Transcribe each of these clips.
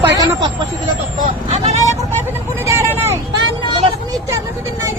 बायकांना पाच पाचशे दिला टप्पा आम्हाला एक रुपया कोणी द्यायला नाही. विचारलं सुद्धा नाही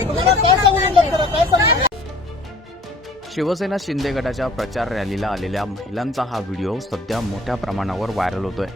शिवसेना शिंदे गटाच्या प्रचार रॅलीला आलेल्या महिलांचा हा व्हिडिओ सध्या मोठ्या प्रमाणावर व्हायरल होतोय.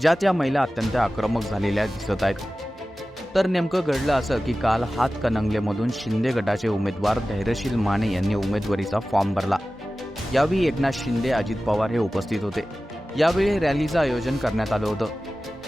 ज्यात या महिला अत्यंत आक्रमक झालेल्या दिसत आहेत. तर नेमकं घडलं असं की काल हातकणंगलेमधून शिंदे गटाचे उमेदवार धैर्यशील माने यांनी उमेदवारीचा फॉर्म भरला. यावेळी एकनाथ शिंदे अजित पवार हे उपस्थित होते. यावेळी रॅलीचं आयोजन करण्यात आलं होतं.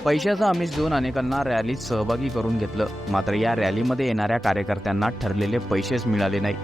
पैशाचं आमिष देऊन अनेकांना रॅलीत सहभागी करून घेतलं. मात्र या रॅलीमध्ये येणाऱ्या कार्यकर्त्यांना ठरलेले पैसेच मिळाले नाही.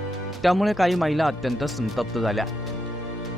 त्यामुळे काही महिला अत्यंत संतप्त झाल्या.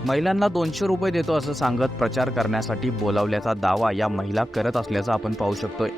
महिलांना दोनशे रुपये देतो असं सांगत प्रचार करण्यासाठी बोलावल्याचा दावा या महिला करत असल्याचं आपण पाहू शकतोय.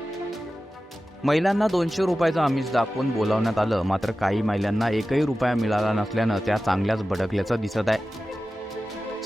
महिलांना दोनशे रुपयाचं आमिष दाखवून बोलावण्यात आलं. मात्र काही महिलांना एकही रुपया मिळाला नसल्यानं त्या चांगल्याच भडकल्याचं दिसत आहे.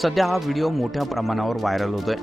सध्या हा व्हिडिओ मोठ्या प्रमाणावर व्हायरल होतोय.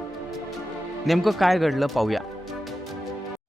नेमकं काय घडलं पाहूया.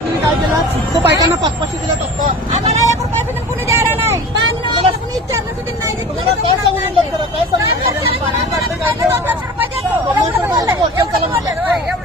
काय केला बायकांना पाच पाचशे दिला टप्पा आम्हाला एक रुपया सुद्धा कोणी द्यायला नाही. पान आम्हाला कोणी विचारलं सुद्धा नाही तुम्हाला काय सांगून दिलं त्याला? काय सांगून दिलं?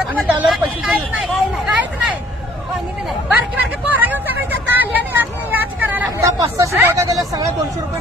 आणि त्याला पैसे दिले. बारकी बारकी पोरं घेऊन सगळी त्यात आली आणि रात्री याच करायला लागली. आता पाच सहाशे बायका दिल्या सगळ्या दोनशे रुपये